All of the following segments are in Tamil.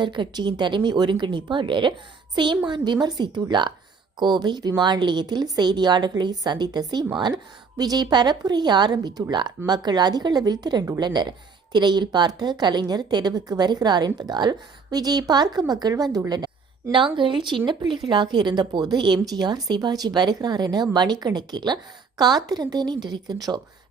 தமிழர் கட்சியின் தலைமை ஒருங்கிணைப்பாளர் சீமான் விமர்சித்துள்ளார். கோவை விமான நிலையத்தில் செய்தியாளர்களை சந்தித்த சீமான் விஜய் பரப்புரையை ஆரம்பித்துள்ளார். மக்கள் அதிக அளவில் திரண்டுள்ளனர். திரையில் பார்த்த கலைஞர் தெருவுக்கு வருகிறார் என்பதால் விஜய் பார்க்க மக்கள் வந்துள்ளனர். நாங்கள் சின்ன பிள்ளைகளாக இருந்தபோது எம்ஜிஆர் சிவாஜி வருகிறார் என மணிக்கணக்கில் காத்திருந்து நின்றிருக்கின்றோம்.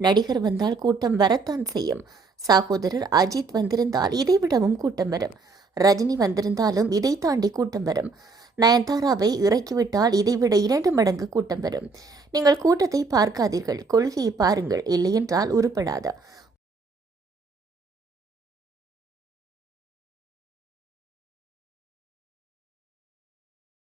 நடிகர் வந்தால் கூட்டம் வரத்தான் செய்யும். சகோதரர் அஜித் வந்திருந்தால் இதைவிடவும் கூட்டம் வரும். ரஜினி வந்திருந்தாலும் இதை தாண்டி கூட்டம் வரும். நயன்தாராவை இறக்கிவிட்டால் இதைவிட இரண்டு மடங்கு கூட்டம் வரும். நீங்கள் கூட்டத்தை பார்க்காதீர்கள். கொள்கையை பாருங்கள். இல்லையென்றால் உருப்படாத.